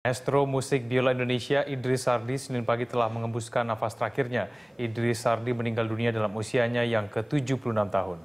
Maestro musik biola Indonesia Idris Sardi Senin pagi telah mengembuskan nafas terakhirnya. Idris Sardi meninggal dunia dalam usianya yang ke-76 tahun.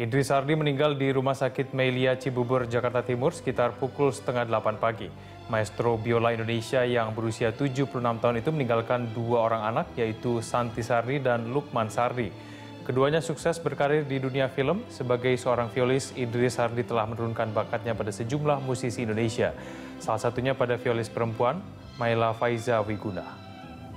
Idris Sardi meninggal di Rumah Sakit Melia Cibubur, Jakarta Timur sekitar pukul setengah delapan pagi. Maestro biola Indonesia yang berusia 76 tahun itu meninggalkan dua orang anak yaitu Santi Sardi dan Lukman Sardi. Keduanya sukses berkarir di dunia film. Sebagai seorang violis, Idris Sardi telah menurunkan bakatnya pada sejumlah musisi Indonesia. Salah satunya pada violis perempuan, Maila Faiza Wiguna.